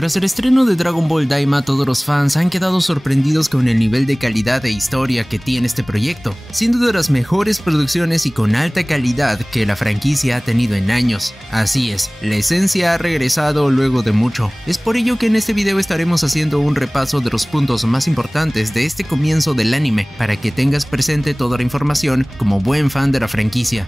Tras el estreno de Dragon Ball Daima, todos los fans han quedado sorprendidos con el nivel de calidad e historia que tiene este proyecto, siendo de las mejores producciones y con alta calidad que la franquicia ha tenido en años. Así es, la esencia ha regresado luego de mucho. Es por ello que en este video estaremos haciendo un repaso de los puntos más importantes de este comienzo del anime, para que tengas presente toda la información como buen fan de la franquicia.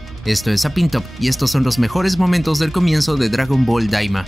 Esto es Apintop y estos son los mejores momentos del comienzo de Dragon Ball Daima.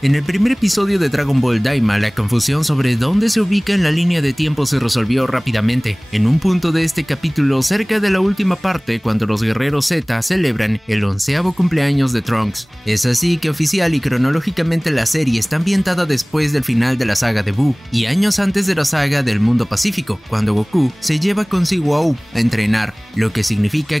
En el primer episodio de Dragon Ball Daima, la confusión sobre dónde se ubica en la línea de tiempo se resolvió rápidamente. En un punto de este capítulo, cerca de la última parte, cuando los guerreros Z celebran el onceavo cumpleaños de Trunks. Es así que oficial y cronológicamente la serie está ambientada después del final de la saga de Buu, y años antes de la saga del mundo pacífico, cuando Goku se lleva consigo a Up a entrenar, lo que significa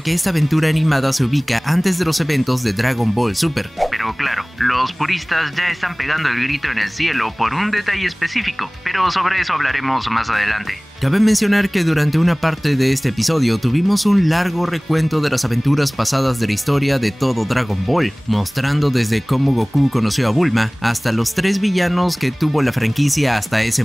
que esta aventura animada se ubica antes de los eventos de Dragon Ball Super. Pero claro, los puristas ya están pegando el grito en el cielo por un detalle específico, pero sobre eso hablaremos más adelante. Cabe mencionar que durante una parte de este episodio tuvimos un largo recuento de las aventuras pasadas de la historia de todo Dragon Ball, mostrando desde cómo Goku conoció a Bulma hasta los tres villanos que tuvo la franquicia hasta ese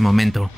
momento.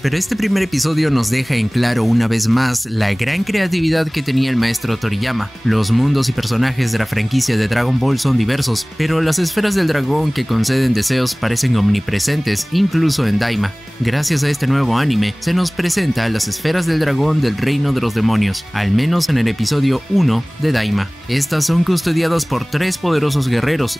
Pero este primer episodio nos deja en claro una vez más la gran creatividad que tenía el maestro Toriyama. Los mundos y personajes de la franquicia de Dragon Ball son diversos, pero las esferas del dragón que conceden deseos parecen omnipresentes, incluso en Daima. Gracias a este nuevo anime, se nos presenta las esferas del dragón del reino de los demonios, al menos en el episodio 1 de Daima. Estas son custodiadas por tres poderosos guerreros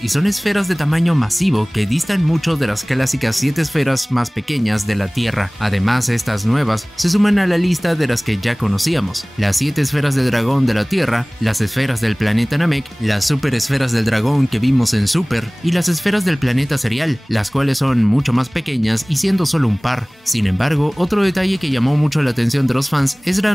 y son esferas de tamaño masivo que distan mucho de las clásicas siete esferas más pequeñas de la Tierra. Además, Además, estas nuevas se suman a la lista de las que ya conocíamos, las 7 esferas del dragón de la Tierra, las esferas del planeta Namek, las super esferas del dragón que vimos en Super y las esferas del planeta Serial, las cuales son mucho más pequeñas y siendo solo un par. Sin embargo, otro detalle que llamó mucho la atención de los fans es la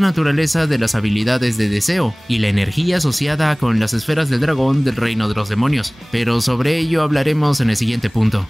naturaleza de las habilidades de deseo y la energía asociada con las esferas del dragón del reino de los demonios, pero sobre ello hablaremos en el siguiente punto.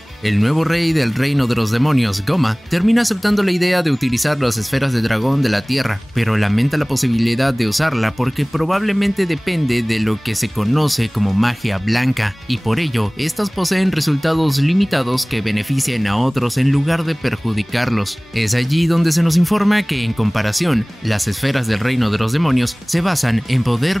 El nuevo rey del reino de los demonios, Goma, termina aceptando la idea de utilizar las esferas de dragón de la Tierra, pero lamenta la posibilidad de usarla porque probablemente depende de lo que se conoce como magia blanca, y por ello, estas poseen resultados limitados que benefician a otros en lugar de perjudicarlos. Es allí donde se nos informa que en comparación, las esferas del reino de los demonios se basan en poder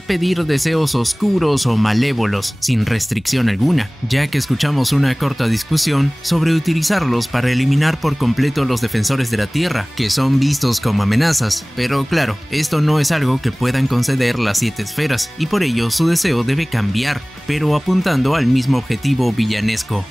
pedir deseos oscuros o malévolos, sin restricción alguna, ya que escuchamos una corta discusión sobre utilizarlos para eliminar por completo los defensores de la Tierra, que son vistos como amenazas, pero claro, esto no es algo que puedan conceder las siete esferas, y por ello su deseo debe cambiar, pero apuntando al mismo objetivo villanesco.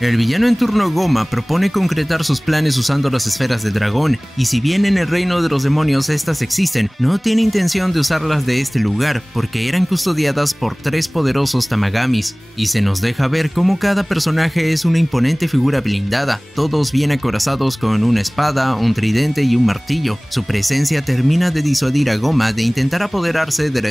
El villano en turno Goma propone concretar sus planes usando las esferas de dragón, y si bien en el reino de los demonios estas existen, no tiene intención de usarlas de este lugar porque eran custodiadas por tres poderosos Tamagamis, y se nos deja ver cómo cada personaje es una imponente figura blindada, todos bien acorazados con una espada, un tridente y un martillo. Su presencia termina de disuadir a Goma de intentar apoderarse de la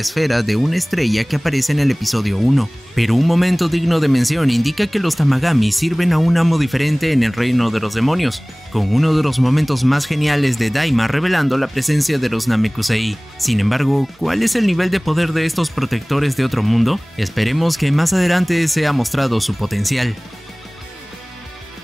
esfera de una estrella que aparece en el episodio 1, pero un momento digno de mención indica que los Tamagamis sirven a un amo diferente en el reino de los demonios, con uno de los momentos más geniales de Daima revelando la presencia de los Namekusei. Sin embargo, ¿cuál es el nivel de poder de estos protectores de otro mundo? Esperemos que más adelante sea mostrado su potencial.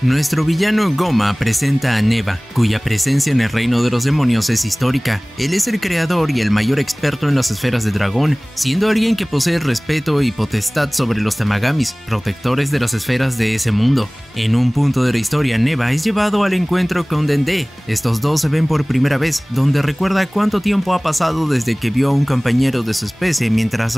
Nuestro villano Goma presenta a Neva, cuya presencia en el reino de los demonios es histórica. Él es el creador y el mayor experto en las esferas de dragón, siendo alguien que posee respeto y potestad sobre los Tamagamis, protectores de las esferas de ese mundo. En un punto de la historia, Neva es llevado al encuentro con Dende. Estos dos se ven por primera vez, donde recuerda cuánto tiempo ha pasado desde que vio a un compañero de su especie mientras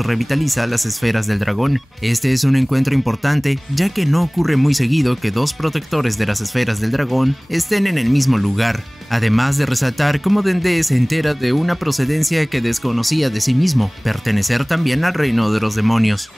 revitaliza las esferas del dragón. Este es un encuentro importante, ya que no ocurre muy seguido que dos protectores de las esferas del dragón estén en el mismo lugar, además de resaltar cómo Dende se entera de una procedencia que desconocía de sí mismo, pertenecer también al reino de los demonios.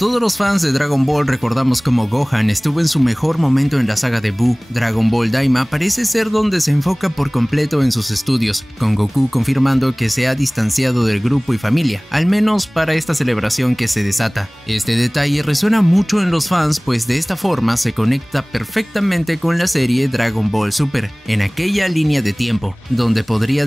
Todos los fans de Dragon Ball recordamos como Gohan estuvo en su mejor momento en la saga de Buu. Dragon Ball Daima parece ser donde se enfoca por completo en sus estudios, con Goku confirmando que se ha distanciado del grupo y familia, al menos para esta celebración que se desata. Este detalle resuena mucho en los fans pues de esta forma se conecta perfectamente con la serie Dragon Ball Super, en aquella línea de tiempo, donde podría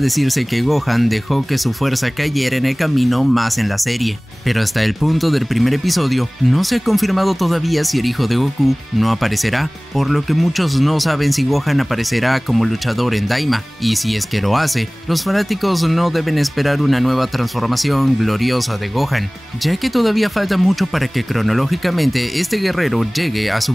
decirse que Gohan dejó que su fuerza cayera en el camino más en la serie. Pero hasta el punto del primer episodio no se ha confirmado todavía si el hijo de Goku no aparecerá, por lo que muchos no saben si Gohan aparecerá como luchador en Daima, y si es que lo hace, los fanáticos no deben esperar una nueva transformación gloriosa de Gohan, ya que todavía falta mucho para que cronológicamente este guerrero llegue a su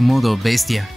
modo bestia.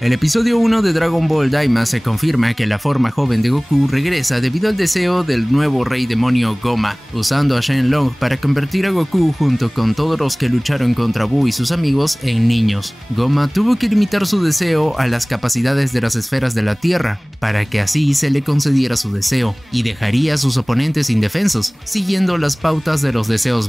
El episodio 1 de Dragon Ball Daima se confirma que la forma joven de Goku regresa debido al deseo del nuevo rey demonio Goma, usando a Shenlong para convertir a Goku junto con todos los que lucharon contra Buu y sus amigos en niños. Goma tuvo que limitar su deseo a las capacidades de las esferas de la Tierra, para que así se le concediera su deseo, y dejaría a sus oponentes indefensos, siguiendo las pautas de los deseos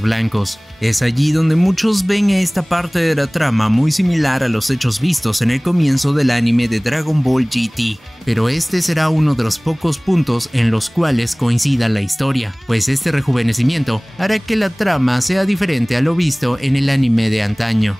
blancos. Es allí donde muchos ven esta parte de la trama muy similar a los hechos vistos en el comienzo del anime de Dragon Ball GT, pero este será uno de los pocos puntos en los cuales coincida la historia, pues este rejuvenecimiento hará que la trama sea diferente a lo visto en el anime de antaño.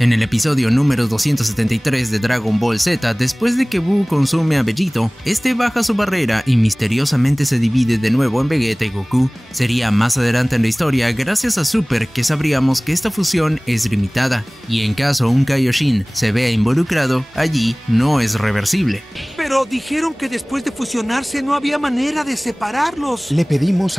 En el episodio número 273 de Dragon Ball Z, después de que Buu consume a Vegito, este baja su barrera y misteriosamente se divide de nuevo en Vegeta y Goku. Sería más adelante en la historia, gracias a Super, que sabríamos que esta fusión es limitada, y en caso un Kaioshin se vea involucrado, allí no es reversible. Pero dijeron que después de fusionarse no había manera de separarlos. Le pedimos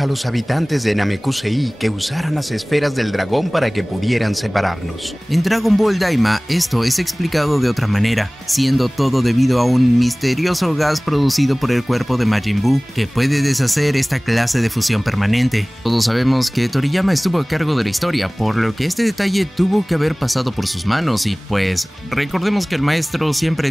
a los habitantes de Namekusei que usaran las esferas del dragón para que pudieran separarnos. En Dragon Ball Daima esto es explicado de otra manera, siendo todo debido a un misterioso gas producido por el cuerpo de Majin Buu que puede deshacer esta clase de fusión permanente. Todos sabemos que Toriyama estuvo a cargo de la historia, por lo que este detalle tuvo que haber pasado por sus manos y pues recordemos que el maestro siempre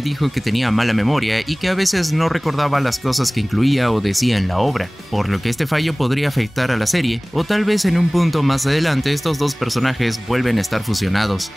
dijo que tenía mala memoria y que a veces no recordaba las cosas que incluía o decía en la obra, por lo que este fallo podría afectar a la serie o tal vez en un punto más adelante estos dos personajes vuelven a estar fusionados.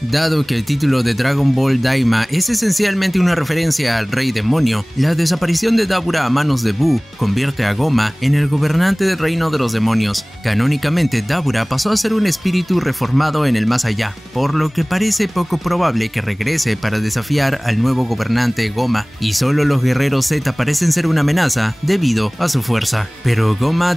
Dado que el título de Dragon Ball Daima es esencialmente una referencia al rey demonio, la desaparición de Dabura a manos de Buu convierte a Goma en el gobernante del reino de los demonios. Canónicamente, Dabura pasó a ser un espíritu reformado en el más allá, por lo que parece poco probable que regrese para desafiar al nuevo gobernante Goma, y solo los guerreros Z parecen ser una amenaza debido a su fuerza. Pero Goma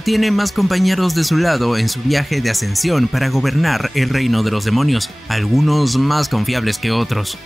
tiene más compañeros de su lado en su viaje de ascensión para gobernar el reino de los demonios, algunos más confiables que otros.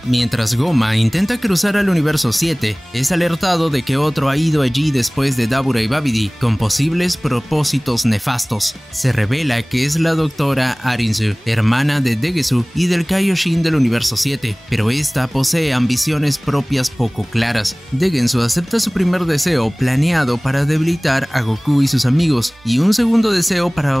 Mientras Goma intenta cruzar al universo 7, es alertado de que otro ha ido allí después de Dabura y Babidi con posibles propósitos nefastos. Se revela que es la doctora Arinzu, hermana de Degesu y del Kaioshin del universo 7, pero esta posee ambiciones propias poco claras. Degensu acepta su primer deseo planeado para debilitar a Goku y sus amigos, y un segundo deseo para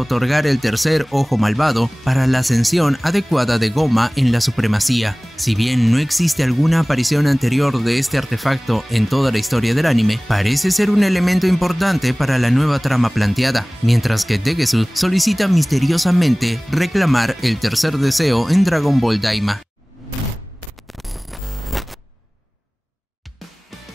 otorgar el tercer ojo malvado para la ascensión adecuada de Goma en la supremacía. Si bien existe alguna aparición anterior de este artefacto en toda la historia del anime, parece ser un elemento importante para la nueva trama planteada, mientras que Degesu solicita misteriosamente reclamar el tercer deseo en Dragon Ball Daima.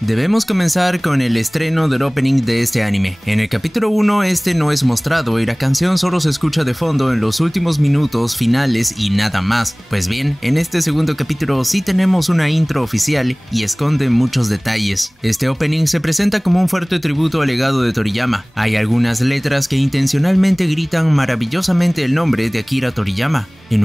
Debemos comenzar con el estreno del opening de este anime. En el capítulo 1 este no es mostrado y la canción solo se escucha de fondo en los últimos minutos finales y nada más. Pues bien, en este segundo capítulo sí tenemos una intro oficial y esconde muchos detalles. Este opening se presenta como un fuerte tributo al legado de Toriyama. Hay algunas letras que intencionalmente gritan maravillosamente el nombre de Akira Toriyama. En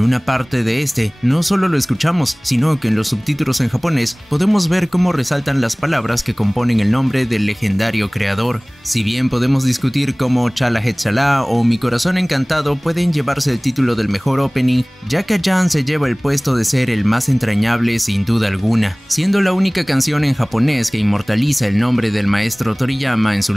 una parte de este, no solo lo escuchamos, sino que en los subtítulos en japonés podemos ver cómo resaltan las palabras que componen el nombre del legendario creador. Si bien podemos discutir cómo Chala Hetzala o Mi Corazón Encantado pueden llevarse el título del mejor opening, Jaka-Jan se lleva el puesto de ser el más entrañable sin duda alguna, siendo la única canción en japonés que inmortaliza el nombre del maestro Toriyama en su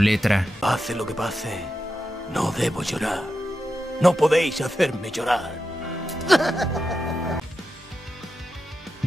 letra. Pase lo que pase, no debo llorar. No podéis hacerme llorar.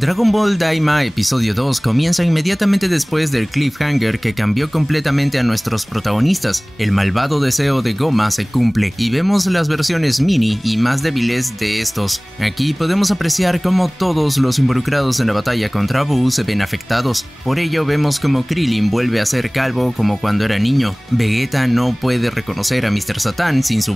Dragon Ball Daima Episodio 2 comienza inmediatamente después del cliffhanger que cambió completamente a nuestros protagonistas. El malvado deseo de Goma se cumple y vemos las versiones mini y más débiles de estos. Aquí podemos apreciar cómo todos los involucrados en la batalla contra Buu se ven afectados. Por ello vemos como Krillin vuelve a ser calvo como cuando era niño. Vegeta no puede reconocer a Mr. Satan sin su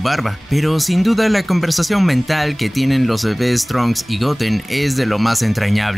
barba, pero sin duda la conversación mental que tienen los bebés Trunks y Goten es de lo más entrañable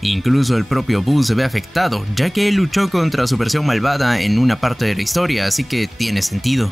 Incluso el propio Boo se ve afectado, ya que él luchó contra su versión malvada en una parte de la historia, así que tiene sentido.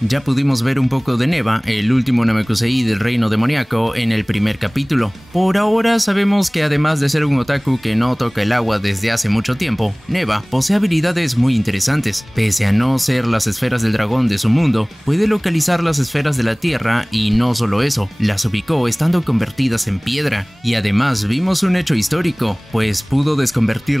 Ya pudimos ver un poco de Neva, el último Namekusei del reino demoníaco, en el primer capítulo. Por ahora sabemos que además de ser un otaku que no toca el agua desde hace mucho tiempo, Neva posee habilidades muy interesantes. Pese a no ser las esferas del dragón de su mundo, puede localizar las esferas de la tierra y no solo eso, las ubicó estando convertidas en piedra. Y además vimos un hecho histórico, pues pudo desconvertir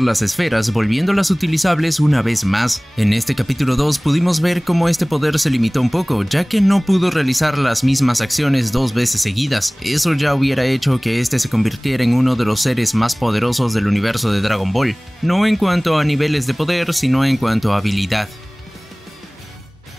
las esferas volviéndolas utilizables una vez más. En este capítulo 2 pudimos ver cómo este poder se limitó un poco, ya que no pudo realizar las mismas acciones dos veces seguidas. Eso ya hubiera hecho que este se convirtiera en uno de los seres más poderosos del universo de Dragon Ball, no en cuanto a niveles de poder, sino en cuanto a habilidad.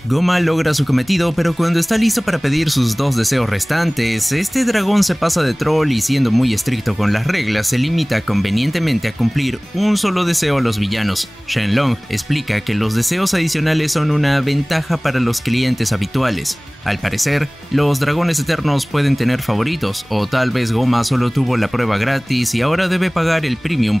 Goma logra su cometido, pero cuando está listo para pedir sus dos deseos restantes, este dragón se pasa de troll y siendo muy estricto con las reglas, se limita convenientemente a cumplir un solo deseo a los villanos. Shenlong explica que los deseos adicionales son una ventaja para los clientes habituales, al parecer, los dragones eternos pueden tener favoritos, o tal vez Goma solo tuvo la prueba gratis y ahora debe pagar el premium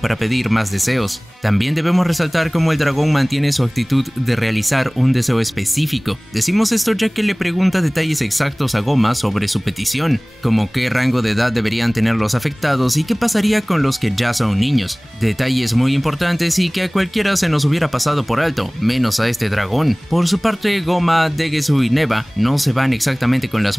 para pedir más deseos. También debemos resaltar cómo el dragón mantiene su actitud de realizar un deseo específico. Decimos esto ya que le pregunta detalles exactos a Goma sobre su petición, como qué rango de edad deberían tener los afectados y qué pasaría con los que ya son niños. Detalles muy importantes y que a cualquiera se nos hubiera pasado por alto, menos a este dragón. Por su parte, Goma, Degesu y Neva no se van exactamente con las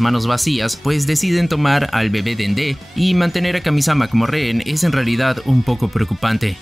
manos vacías, pues deciden tomar al bebé Dende y mantener a Kamisama como rehén es en realidad un poco preocupante.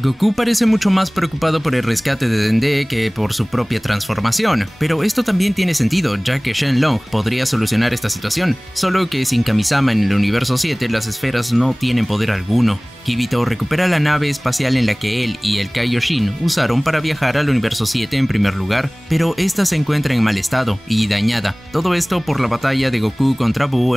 Goku parece mucho más preocupado por el rescate de Dende que por su propia transformación, pero esto también tiene sentido, ya que Shenlong podría solucionar esta situación, solo que sin Kamisama en el universo 7 las esferas no tienen poder alguno. Kibito recupera la nave espacial en la que él y el Kaioshin usaron para viajar al universo 7 en primer lugar, pero esta se encuentra en mal estado y dañada, todo esto por la batalla de Goku contra Buu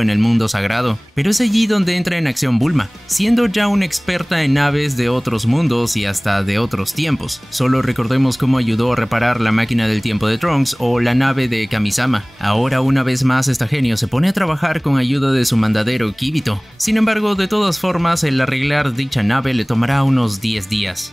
en el mundo sagrado. Pero es allí donde entra en acción Bulma, siendo ya una experta en naves de otros mundos y hasta de otros tiempos. Solo recordemos cómo ayudó a reparar la máquina del tiempo de Trunks o la nave de Kamisama. Ahora una vez más esta genio se pone a trabajar con ayuda de su mandadero Kibito. Sin embargo, de todas formas, el arreglar dicha nave le tomará unos 10 días.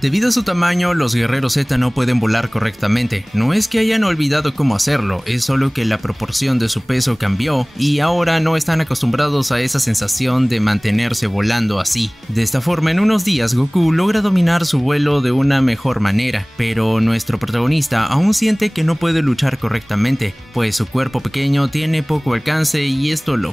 Debido a su tamaño, los guerreros Z no pueden volar correctamente. No es que hayan olvidado cómo hacerlo, es solo que la proporción de su peso cambió y ahora no están acostumbrados a esa sensación de mantenerse volando así. De esta forma, en unos días Goku logra dominar su vuelo de una mejor manera, pero nuestro protagonista aún siente que no puede luchar correctamente, pues su cuerpo pequeño tiene poco alcance y esto lo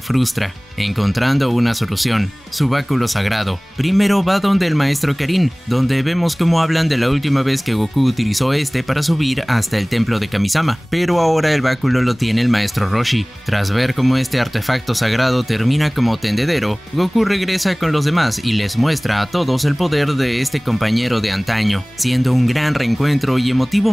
frustra. Encontrando una solución, su báculo sagrado. Primero va donde el maestro Karin, donde vemos cómo hablan de la última vez que Goku utilizó este para subir hasta el templo de Kamisama, pero ahora el báculo lo tiene el maestro Roshi. Tras ver cómo este artefacto sagrado termina como tendedero, Goku regresa con los demás y les muestra a todos el poder de este compañero de antaño, siendo un gran reencuentro y emotivo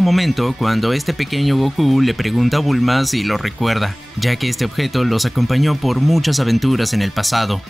momento cuando este pequeño Goku le pregunta a Bulma si lo recuerda, ya que este objeto los acompañó por muchas aventuras en el pasado.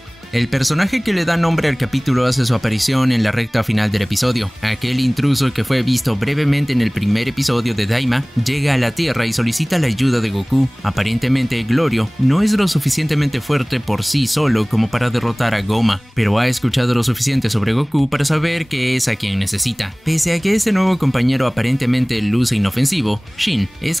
El personaje que le da nombre al capítulo hace su aparición en la recta final del episodio. Aquel intruso que fue visto brevemente en el primer episodio de Daima llega a la Tierra y solicita la ayuda de Goku. Aparentemente Glorio no es lo suficientemente fuerte por sí solo como para derrotar a Goma, pero ha escuchado lo suficiente sobre Goku para saber que es a quien necesita. Pese a que este nuevo compañero aparentemente luce inofensivo, Shin es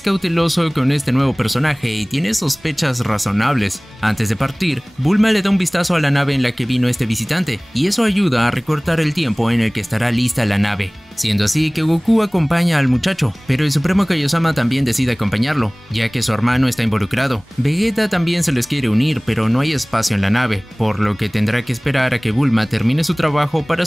cauteloso con este nuevo personaje y tiene sospechas razonables. Antes de partir, Bulma le da un vistazo a la en la que vino este visitante, y eso ayuda a recortar el tiempo en el que estará lista la nave. Siendo así que Goku acompaña al muchacho, pero el Supremo Kaiosama también decide acompañarlo, ya que su hermano está involucrado. Vegeta también se les quiere unir, pero no hay espacio en la nave, por lo que tendrá que esperar a que Bulma termine su trabajo para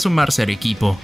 sumarse al equipo.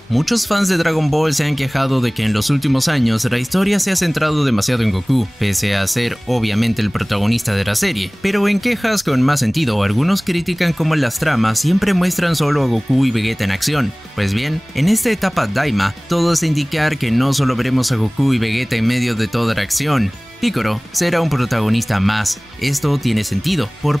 Muchos fans de Dragon Ball se han quejado de que en los últimos años la historia se ha centrado demasiado en Goku, pese a ser obviamente el protagonista de la serie, pero en quejas con más sentido, algunos critican cómo las tramas siempre muestran solo a Goku y Vegeta en acción. Pues bien, en esta etapa Daima, todo hace indicar que no solo veremos a Goku y Vegeta en medio de toda la acción, Piccolo será un protagonista más. Esto tiene sentido, por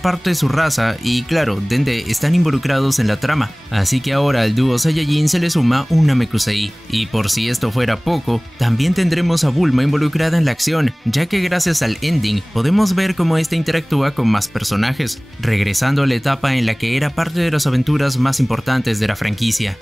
parte de su raza y claro, Dende están involucrados en la trama, así que ahora al dúo Saiyajin se le suma un Namekusei. Y por si esto fuera poco, también tendremos a Bulma involucrada en la acción, ya que gracias al ending podemos ver cómo este interactúa con más personajes, regresando a la etapa en la que era parte de las aventuras más importantes de la franquicia.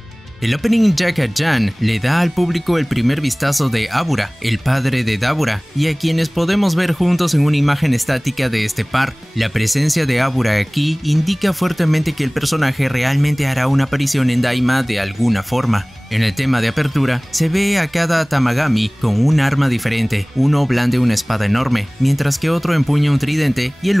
El opening Jacka Jan le da al público el primer vistazo de Abura, el padre de Dabura, y a quienes podemos ver juntos en una imagen estática de este par. La presencia de Abura aquí indica fuertemente que el personaje realmente hará una aparición en Daima de alguna forma. En el tema de apertura, se ve a cada Tamagami con un arma diferente, uno blande una espada enorme, mientras que otro empuña un tridente y el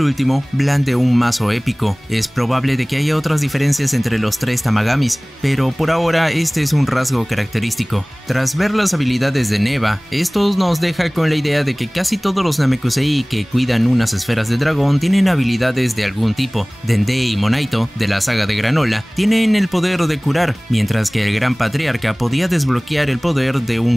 último blande un mazo épico. Es probable de que haya otras diferencias entre los tres Tamagamis, pero por ahora este es un rasgo característico. Tras ver las habilidades de Neva, esto nos deja con la idea de que casi todos los Namekusei que cuidan unas esferas de dragón tienen habilidades de algún tipo. Dende y Monaito, de la saga de Granola, tienen el poder de curar, mientras que el Gran Patriarca podía desbloquear el poder de un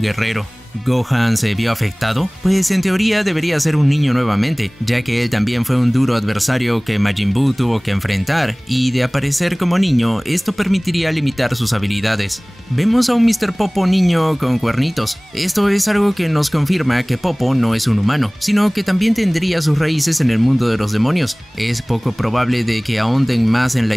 guerrero. ¿Gohan se vio afectado? Pues en teoría debería ser un niño nuevamente, ya que él también fue un duro adversario que Majin Buu tuvo que enfrentar, y de aparecer como niño, esto permitiría limitar sus habilidades. Vemos a un Mr. Popo niño con cuernitos. Esto es algo que nos confirma que Popo no es un humano, sino que también tendría sus raíces en el mundo de los demonios. Es poco probable de que ahonden más en la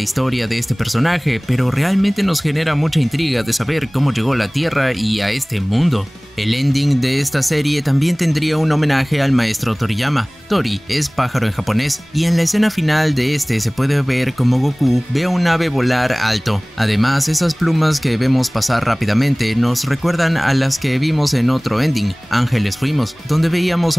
historia de este personaje, pero realmente nos genera mucha intriga de saber cómo llegó a la Tierra y a este mundo. El ending de esta serie también tendría un homenaje al maestro Toriyama. Tori es pájaro en japonés y en la escena final de este se puede ver como Goku ve a un ave volar alto. Además, esas plumas que vemos pasar rápidamente nos recuerdan a las que vimos en otro ending, Ángeles Fuimos, donde veíamos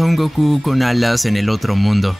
a un Goku con alas en el otro mundo.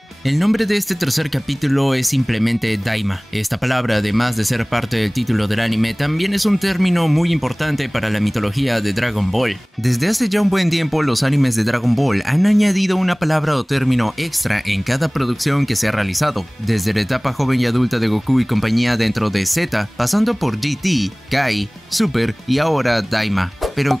El nombre de este tercer capítulo es simplemente Daima. Esta palabra, además de ser parte del título del anime, también es un término muy importante para la mitología de Dragon Ball. Desde hace ya un buen tiempo, los animes de Dragon Ball han añadido una palabra o término extra en cada producción que se ha realizado, desde la etapa joven y adulta de Goku y compañía dentro de Z, pasando por GT, Kai, Super y ahora Daima. Pero,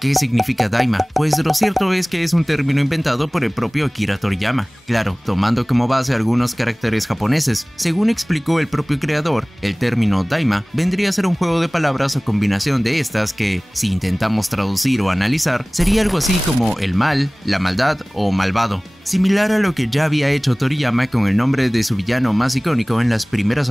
¿qué significa Daima? Pues lo cierto es que es un término inventado por el propio Akira Toriyama, claro, tomando como base algunos caracteres japoneses. Según explicó el propio creador, el término Daima vendría a ser un juego de palabras o combinación de estas que, si intentamos traducir o analizar, sería algo así como el mal, la maldad o malvado similar a lo que ya había hecho Toriyama con el nombre de su villano más icónico en las primeras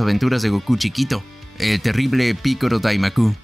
aventuras de Goku chiquito, el terrible Piccolo Daimaku.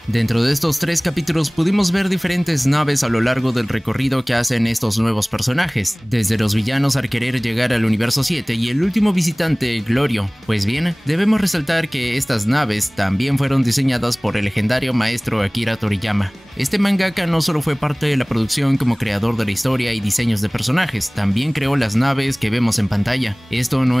Dentro de estos tres capítulos pudimos ver diferentes naves a lo largo del recorrido que hacen estos nuevos personajes, desde los villanos al querer llegar al universo 7 y el último visitante, Glorio. Pues bien, debemos resaltar que estas naves también fueron diseñadas por el legendario maestro Akira Toriyama. Este mangaka no solo fue parte de la producción como creador de la historia y diseños de personajes, también creó las naves que vemos en pantalla. Esto no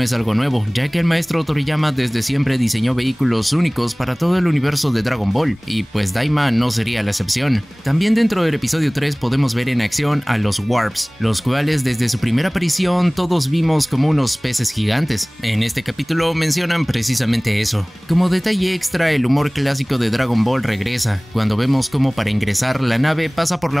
es algo nuevo, ya que el maestro Toriyama desde siempre diseñó vehículos únicos para todo el universo de Dragon Ball, y pues Daima no sería la excepción. También dentro del episodio 3 podemos ver en acción a los Warps, los cuales desde su primera aparición todos vimos como unos peces gigantes. En este capítulo mencionan precisamente eso. Como detalle extra, el humor clásico de Dragon Ball regresa, cuando vemos cómo para ingresar la nave pasa por la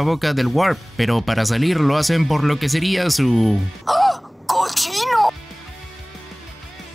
boca del warp, pero para salir lo hacen por lo que sería su... ¡Oh.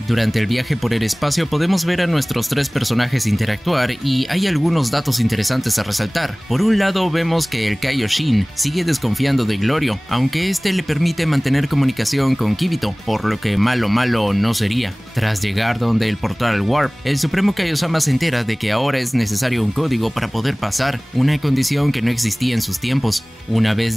Durante el viaje por el espacio podemos ver a nuestros tres personajes interactuar y hay algunos datos interesantes a resaltar. Por un lado vemos que el Kaioshin sigue desconfiando de Glorio, aunque este le permite mantener comunicación con Kibito, por lo que malo malo no sería. Tras llegar donde el portal Warp, el Supremo Kaiosama se entera de que ahora es necesario un código para poder pasar, una condición que no existía en sus tiempos. Una vez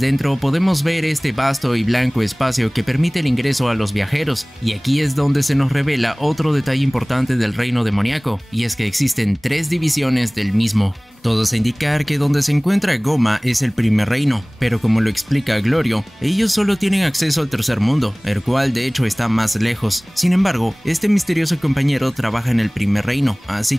dentro podemos ver este vasto y blanco espacio que permite el ingreso a los viajeros, y aquí es donde se nos revela otro detalle importante del reino demoníaco, y es que existen tres divisiones del mismo. Todo indicar que donde se encuentra Goma es el primer reino, pero como lo explica Glorio, ellos solo tienen acceso al tercer mundo, el cual de hecho está más lejos. Sin embargo, este misterioso compañero trabaja en el primer reino, así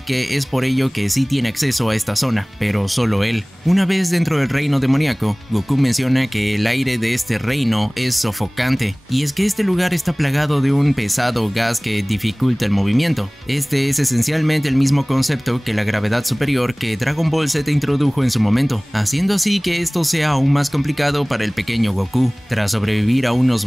que es por ello que sí tiene acceso a esta zona, pero solo él. Una vez dentro del reino demoníaco, Goku menciona que el aire de este reino es sofocante, y es que este lugar está plagado de un pesado gas que dificulta el movimiento. Este es esencialmente el mismo concepto que la gravedad superior que Dragon Ball se te introdujo en su momento, haciendo así que esto sea aún más complicado para el pequeño Goku. Tras sobrevivir a unos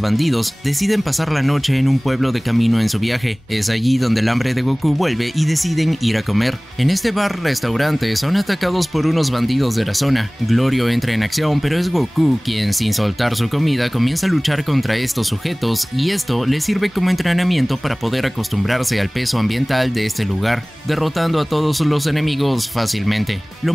bandidos, deciden pasar la noche en un pueblo de camino en su viaje. Es allí donde el hambre de Goku vuelve y deciden ir a comer. En este bar-restaurante son atacados por unos bandidos de la zona. Glorio entra en acción, pero es Goku quien, sin soltar su comida, comienza a luchar contra estos sujetos y esto le sirve como entrenamiento para poder acostumbrarse al peso ambiental de este lugar, derrotando a todos los enemigos fácilmente. Lo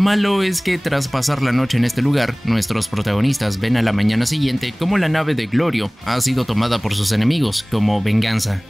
malo es que tras pasar la noche en este lugar, nuestros protagonistas ven a la mañana siguiente como la nave de Glorio ha sido tomada por sus enemigos como venganza.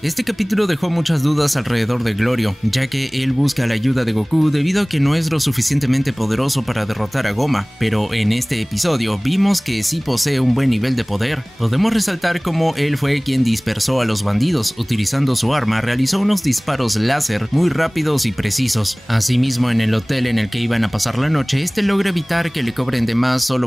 Este capítulo dejó muchas dudas alrededor de Glorio, ya que él busca la ayuda de Goku debido a que no es lo suficientemente poderoso para derrotar a Goma, pero en este episodio vimos que sí posee un buen nivel de poder. Podemos resaltar cómo él fue quien dispersó a los bandidos, utilizando su arma realizó unos disparos láser muy rápidos y precisos. Asimismo en el hotel en el que iban a pasar la noche, este logra evitar que le cobren de más solo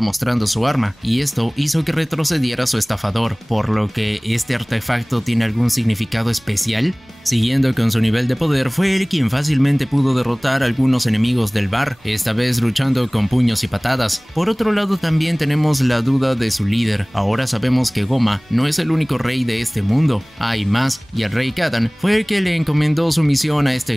mostrando su arma, y esto hizo que retrocediera su estafador, por lo que este artefacto tiene algún significado especial? Siguiendo con su nivel de poder, fue él quien fácilmente pudo derrotar a algunos enemigos del bar, esta vez luchando con puños y patadas. Por otro lado también tenemos la duda de su líder, ahora sabemos que Goma no es el único rey de este mundo, hay más, y el rey Kadan fue el que le encomendó su misión a este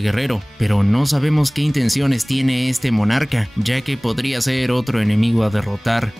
guerrero, pero no sabemos qué intenciones tiene este monarca, ya que podría ser otro enemigo a derrotar.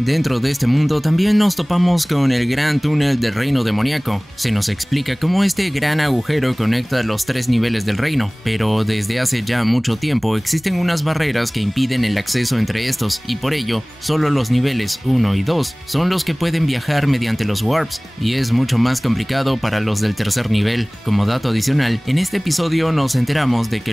Dentro de este mundo también nos topamos con el gran túnel del reino demoníaco. Se nos explica cómo este gran agujero conecta los tres niveles del reino, pero desde hace ya mucho tiempo existen unas barreras que impiden el acceso entre estos y por ello solo los niveles 1 y 2 son los que pueden viajar mediante los warps y es mucho más complicado para los del tercer nivel. Como dato adicional, en este episodio nos enteramos de que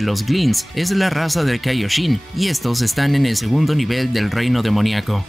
los Glints es la raza del Kaioshin y estos están en el segundo nivel del reino demoníaco.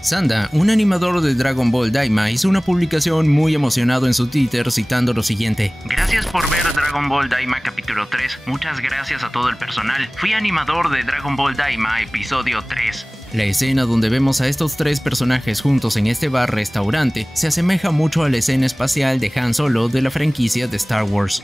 Sanda, un animador de Dragon Ball Daima, hizo una publicación muy emocionado en su Twitter citando lo siguiente. Gracias por ver Dragon Ball Daima capítulo 3. Muchas gracias a todo el personal. Fui animador de Dragon Ball Daima episodio 3. La escena donde vemos a estos tres personajes juntos en este bar restaurante se asemeja mucho a la escena espacial de Han Solo de la franquicia de Star Wars.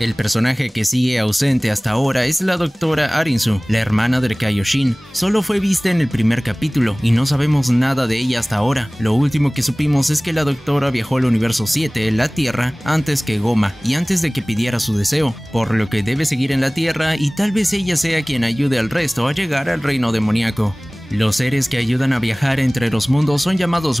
El personaje que sigue ausente hasta ahora es la doctora Arinsu, la hermana del Kaioshin. Solo fue vista en el primer capítulo y no sabemos nada de ella hasta ahora. Lo último que supimos es que la doctora viajó al universo 7, la Tierra, antes que Goma y antes de que pidiera su deseo, por lo que debe seguir en la Tierra y tal vez ella sea quien ayude al resto a llegar al reino demoníaco. Los seres que ayudan a viajar entre los mundos son llamados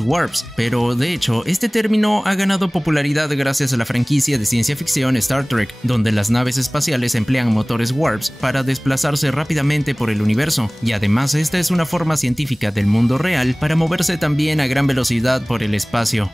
warps, pero de hecho este término ha ganado popularidad gracias a la franquicia de ciencia ficción Star Trek, donde las naves espaciales emplean motores warps para desplazarse rápidamente por el universo, y además esta es una forma científica del mundo real para moverse también a gran velocidad por el espacio.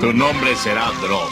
Tu nombre será Drop.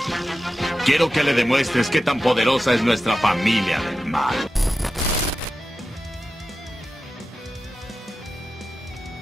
Quiero que le demuestres qué tan poderosa es nuestra familia del mal.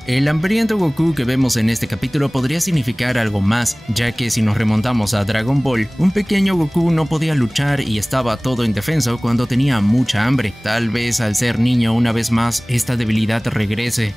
El hambriento Goku que vemos en este capítulo podría significar algo más, ya que si nos remontamos a Dragon Ball, un pequeño Goku no podía luchar y estaba todo indefenso cuando tenía mucha hambre. Tal vez al ser niño una vez más esta debilidad regrese.